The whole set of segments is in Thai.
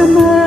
เสมอ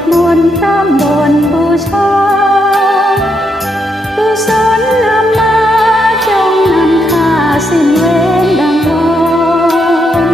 ดมนต์พร้อมบนบูชากุศลนำมาจงนำข้าสิ้นเวรดังวอน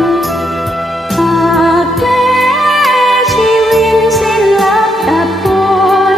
หากแม้ชีวิตสิ้นลับดับปวน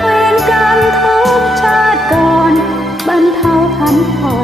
เวรกรรมทุกชาติก่อนบรรเทาทันผ่อน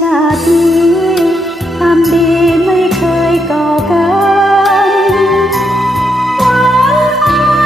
ชาตินี้ความดีไม่เคยก่อกันหวังให้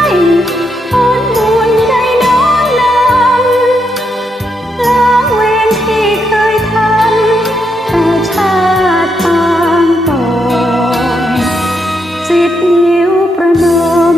ผนบุญได้น้อมนำล้างเวรที่เคยทำแต่ชาติปางก่อนสิบนิ้วประนม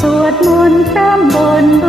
สวดมนต์พร่ำบนบ